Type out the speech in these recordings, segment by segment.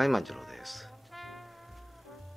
はい、万次郎です。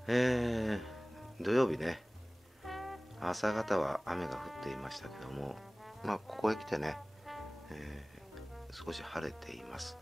えー、土曜日ね、朝方は雨が降っていましたけども、まあ、ここへ来てね、えー少し晴れています。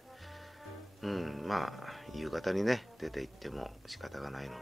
うん、まあ、夕方にね、出て行っても仕方がないので、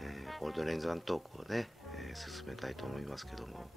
えーオールドレンズワントークをね、えー進めたいと思いますけども、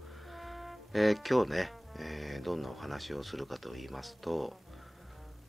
えー今日ね、えーどんなお話をするかと言いますと、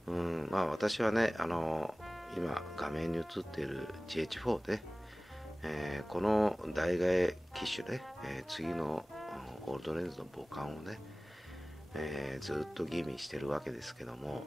うん、まあ私はね、あの今画面に映っている GH4 で、えーこの代替機種で、えー次のオールドレンズの母艦をね、えーずっと吟味してるわけですけども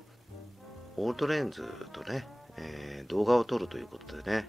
オールドレンズとね、え動画を撮るということでね、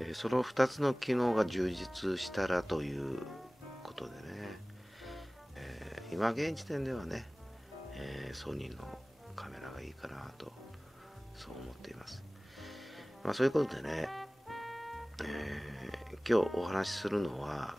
えその2つの機能が充実したらということでね、え今現時点ではね、えソニーのカメラがいいかなとそう思っています、まあ、そういうことでね、えー今日お話しするのは、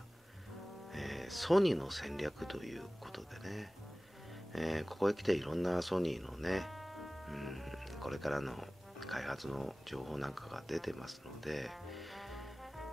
えーソニーの戦略ということでね、えーここへ来ていろんなソニーのね、うん、これからの開発の情報なんかが出てますので、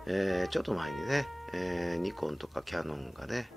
えーちょっと前にね、えーニコンとかキヤノンがね、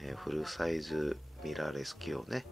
えーフルサイズミラーレス機をね、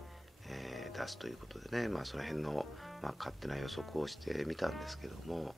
え出すということでね、まあ、その辺の、まあ、勝手な予測をしてみたんですけども、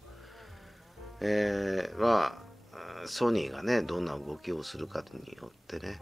えーまあ、ソニーがねどんな動きをするかによってね、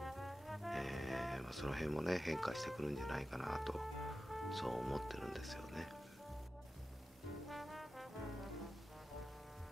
えーまあ、その辺もね変化してくるんじゃないかなとそう思ってるんですよね。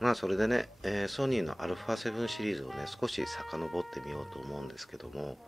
まあそれでね、えーソニーの α7 シリーズをね少し遡ってみようと思うんですけども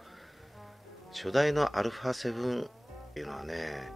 初代の α7 っていうのはね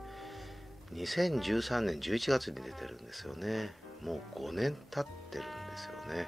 2013年11月に出てるんですよねもう5年経ってるんですよね、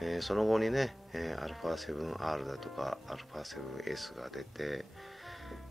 えーその後にね、えー α7R だとか α7S が出て、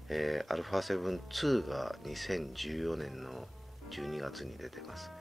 えー α7-2 が2014年の12月に出てます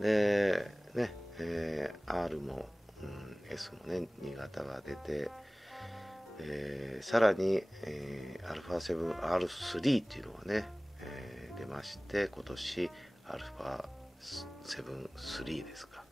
でね、えー R も、うん、S もね2型が出て、えーさらに、えー、α7R3 っていうのがね、えー出まして今年 α7-3 ですか、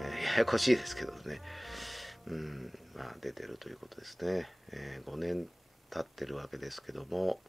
えややこしいですけどね。うんまあ出てるということですね、え5年経ってるわけですけども。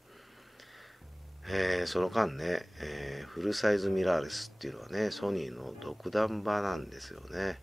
えーその間ね、えーフルサイズミラーレスっていうのはねソニーの独断場なんですよね、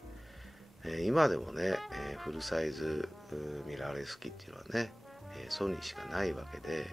え今でもね、えフルサイズミラーレス機っていうのはね、えソニーしかないわけで、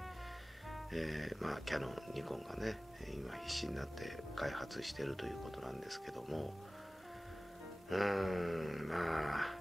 えーまあキヤノンニコンがね今必死になって開発してるということなんですけども。うんまあ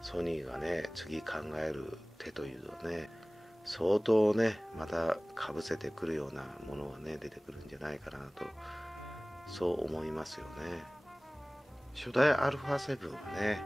ソニーがね次考える手というのはね相当ねまたかぶせてくるようなものがね出てくるんじゃないかなとそう思いますよね。初代 α7 はね、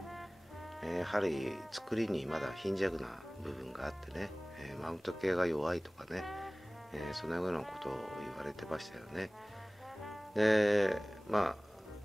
やはり作りにまだ貧弱な部分があってね、マウント系が弱いとかね、えそのようなことを言われてましたよね。でま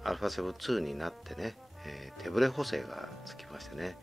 あ α7-2 になってね、えー手ブレ補正がつきましてね。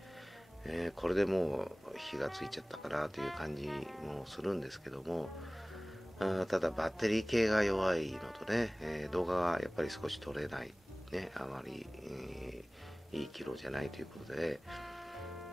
えーこれでもう火がついちゃったかなという感じもするんですけども。あただバッテリー系が弱いのとね、えー動画がやっぱり少し撮れない、ね、あまり、えーいい機能じゃないということで。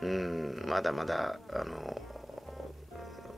うんまだまだあの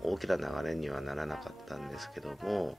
大きな流れにはならなかったんですけども、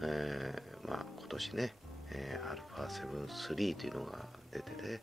えまあ、今年ね、えー、α7-3 というのが出てね、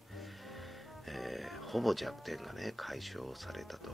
えーほぼ弱点がね解消されたと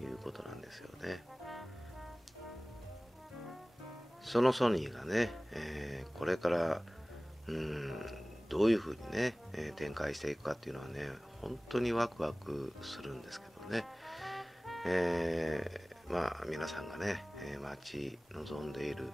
いうことなんですよね。そのソニーがね、えーこれからうんどういうふうにね、えー展開していくかっていうのはね本当にワクワクするんですけどね。えーまあ皆さんがね、え待ち望んでいる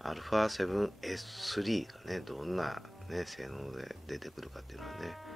α7S3 がねどんな、ね、性能で出てくるかっていうのはね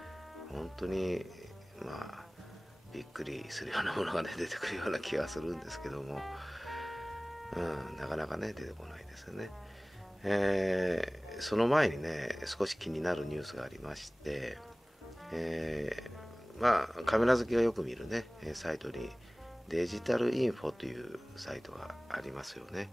本当にまあびっくりするようなものがね出てくるような気がするんですけども、うん、なかなかね出てこないですよね。えーその前にね少し気になるニュースがありまして、えーまあカメラ好きがよく見るねサイトにデジタルインフォというサイトがありますよね。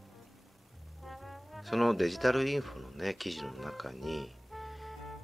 そのデジタルインフォのね記事の中に、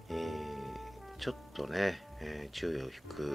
えーちょっとね、えー、注意を引く、う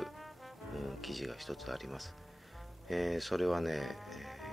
ん、記事が一つあります、えー、それはね、え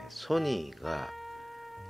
ソニーが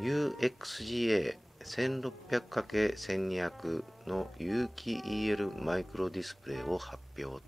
UXGA1600×1200 の有機 EL マイクロディスプレイを発表、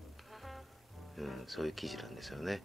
うん、そういう記事なんですよね。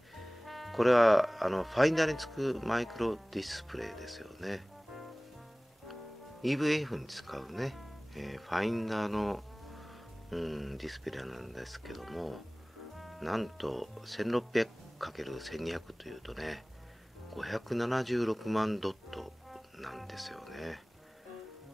これはあのファインダーにつくマイクロディスプレイですよね。EVF に使うね、えー、ファインダーの、うん、ディスプレイなんですけどもなんと 1600×1200 というとね576万ドットなんですよね。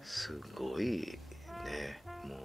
すごいねも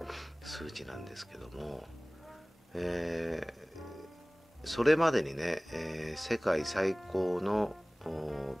う数値なんですけども、えー、それまでにね、えー、世界最高の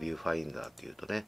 ビューファインダーというとね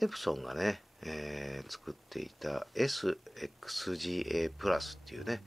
エプソンがね、えー、作っていた SXGA プラスっていうね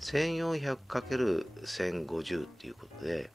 1400×1050 っていうことで、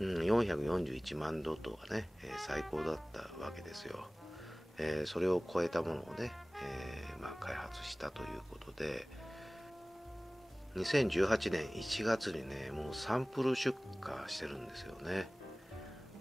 うん、441万ドットがね、えー、最高だったわけですよ。えー、それを超えたものをね、え、まあ、開発したということで2018年1月にねもうサンプル出荷してるんですよね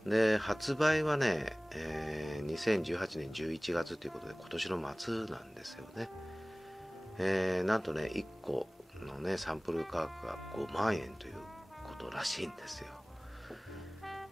で発売はね、えー、2018年11月ということで今年の末なんですよね、えー、なんとね1個のねサンプル価格が5万円ということらしいんですよ。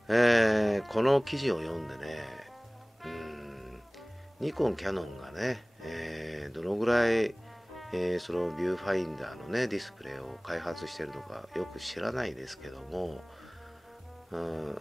えー、この記事を読んでね、うん、ニコン、キャノンがね、えー、どのぐらい、え、そのビューファインダーのね、ディスプレイを開発してるのかよく知らないですけども、うん、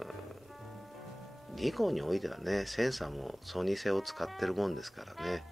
ニコンにおいてはね、センサーもソニー製を使ってるもんですからね、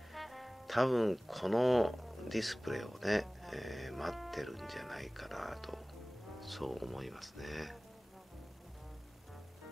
多分このディスプレイをね、えー、待ってるんじゃないかなと、そう思いますね。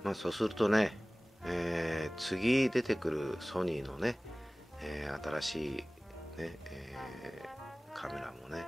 まあ、そうするとね、えー、次出てくるソニーのね、えー、新しいね、え、カメラもね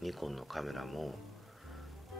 ニコンのカメラも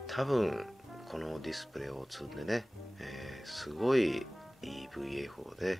多分このディスプレイを積んでね、えー、すごい EVA4 で、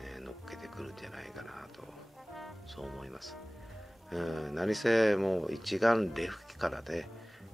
えー、乗っけてくるんじゃないかなとそう思います。うん何せもう一眼レフ機からね、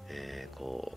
えー、こ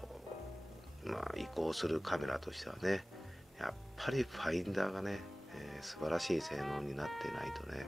うまあ移行するカメラとしてはねやっぱりファインダーがね、えー、素晴らしい性能になってないとね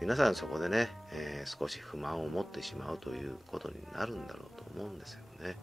皆さんそこでね、えー、少し不満を持ってしまうということになるんだろうと思うんですよね。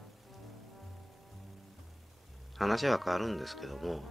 話は変わるんですけども、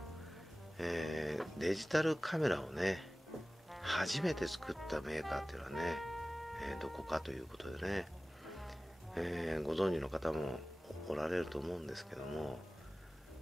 えー、デジタルカメラをね初めて作ったメーカーっていうのはね、えどこかということでね、えご存知の方もおられると思うんですけども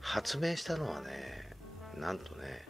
発明したのはねなんとね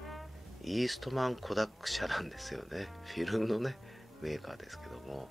イーストマンコダック社なんですよね。フィルムのねメーカーですけども、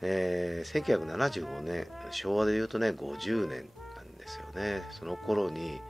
えー、1975年昭和で言うとね50年なんですよね。その頃に、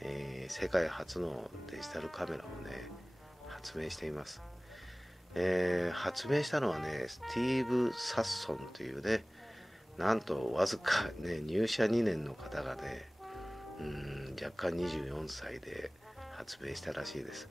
えー、世界初のデジタルカメラをね発明しています、えー、発明したのはねスティーブ・サッソンというねなんとわずかね入社2年の方がねうん若干24歳で発明したらしいです。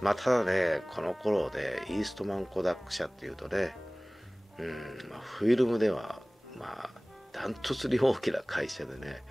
まあ、ただね、この頃でイーストマンコダック社っていうとね、うんまあ、フィルムでは、まあ、ダントツに大きな会社でね、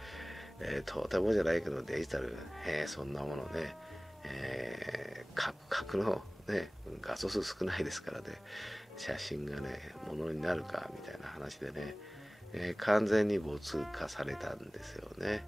えー、とてもじゃないけどデジタル、えー、そんなものね、えー、カクのね、画素数少ないですからね、写真がね、ものになるかみたいな話でね、えー、完全に没化されたんですよね。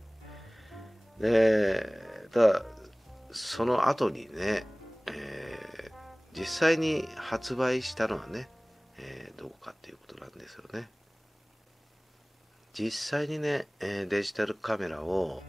で、ただ、その後にね、えー、実際に発売したのはね、えー、どこかっていうことなんですよね。実際にね、えデジタルカメラを、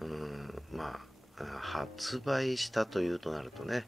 うん、まあ、発売したというとなるとね、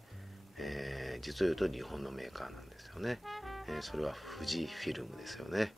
えー、実を言うと日本のメーカーなんですよね。えー、それは富士フィルムですよね。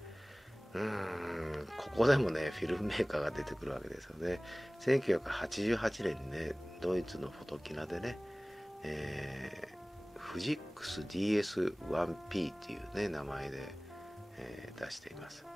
うん、ここでもね、フィルムメーカーが出てくるわけですよね。1988年にね、ドイツのフォトキナでね、えー、フジックス DS1P っていうね、名前で、えー、出しています。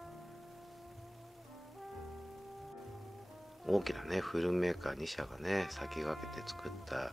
大きなね、フルメーカー2社がね、先駆けて作った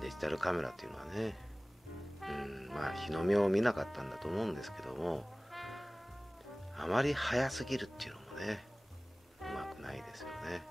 デジタルカメラっていうのはね、うん、まあ日の目を見なかったんだと思うんですけども、あまり早すぎるっていうのもねう、まくないですよね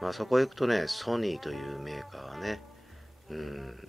まあそこへ行くとねソニーというメーカーはねうん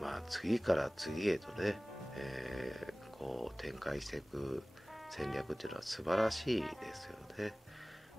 まあ次から次へとね、えー、こう展開していく戦略っていうのは素晴らしいですよね。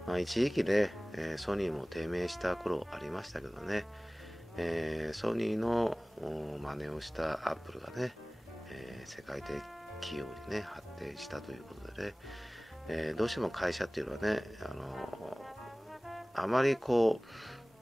まあ、一時期ね、えー、ソニーも低迷した頃ありましたけどね、えー、ソニーの真似をしたアップルがね、えー、世界的企業にね発展したということでね、えどうしても会社っていうのはね、あのあまりこ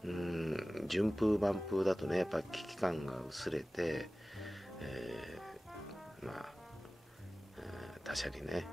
う、うん、順風満風だとねやっぱ危機感が薄れて、えまあ、他者にね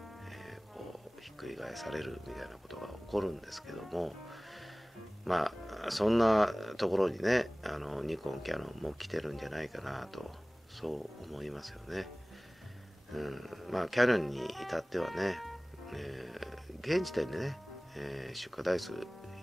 ひっくり返されるみたいなことが起こるんですけどもまあそんなところにねあのニコンキャノンも来てるんじゃないかなとそう思いますよね。うん、まあキャノンに至ってはね、えー、現時点でね、えー、出荷台数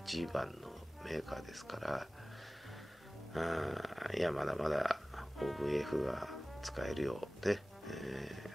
1番のメーカーですからあいやまだまだ OVF が使えるようで、え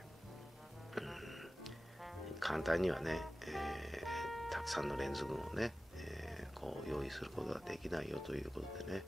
簡単にはね、えー、たくさんのレンズ群をね、えー、こう用意することができないよということでね、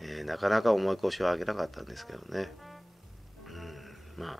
えー、なかなか重い腰を上げなかったんですけどね、うん、まあ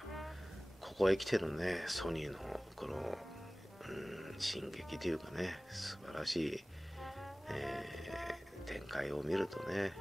ここへ来てるねソニーのこの、うん、進撃というかね素晴らしい、え展開を見るとね、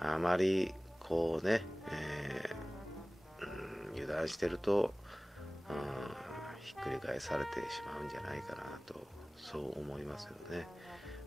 うん、あまりこうね、えー、うん、油断してるとひっくり返されてしまうんじゃないかなとそう思いますよね。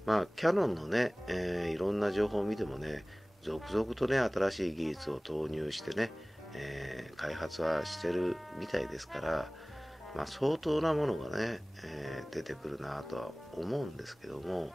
まあキャノンのね、えー、いろんな情報を見てもね続々とね新しい技術を投入してね、えー、開発はしてるみたいですから、まあ、相当なものがね、えー、出てくるなとは思うんですけども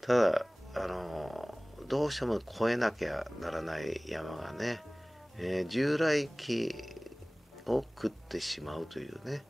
ただあのどうしても越えなきゃならない山がね、え従来機を食ってしまうというね、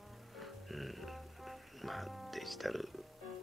うん、まあデジタル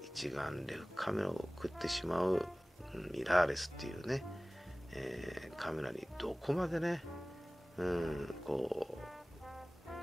一眼レフカメラを食ってしまうミラーレスっていうね、えー、カメラにどこまでね、うん、こう、うん、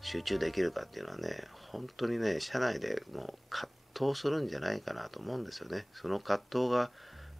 集中できるかっていうのはね本当にね社内でもう葛藤するんじゃないかなと思うんですよね。その葛藤が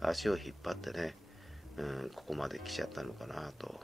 足を引っ張ってね、うん、ここまで来ちゃったのかなと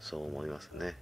そう思いますね。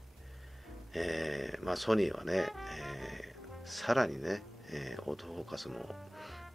えー、まあ、ソニーはね、えー、さらにね、えー、オートフォーカスも、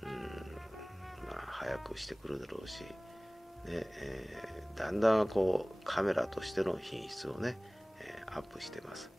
うんまあ、早くしてくるだろうし、ねえ、だんだんこうカメラとしての品質をね、えアップしてます。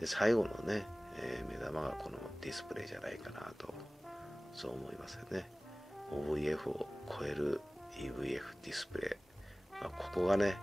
で最後のね、え目玉がこのディスプレイじゃないかなとそう思いますよね。OVF を超える EVF ディスプレイ、まあ、ここがね、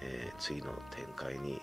え次の展開に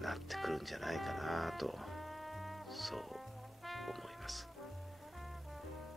なってくるんじゃないかなとそう思います。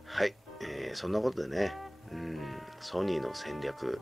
はい、えー、そんなことでねうんソニーの戦略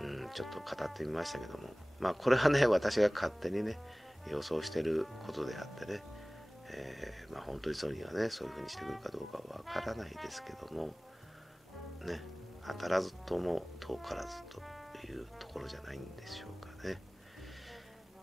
うんちょっと語ってみましたけどもまあこれはね私が勝手にね予想してることであってね、えー、まあ、本当にソニーがねそういうふうにしてくるかどうかはわからないですけどもね当たらずとも遠からずというところじゃないんでしょうかね。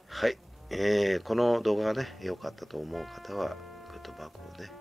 はい。えー、この動画がね、良かったと思う方は、グッドバックをね、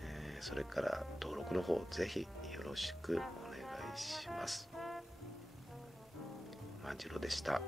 えー、それから登録の方、ぜひよろしくお願いします。万次郎でした。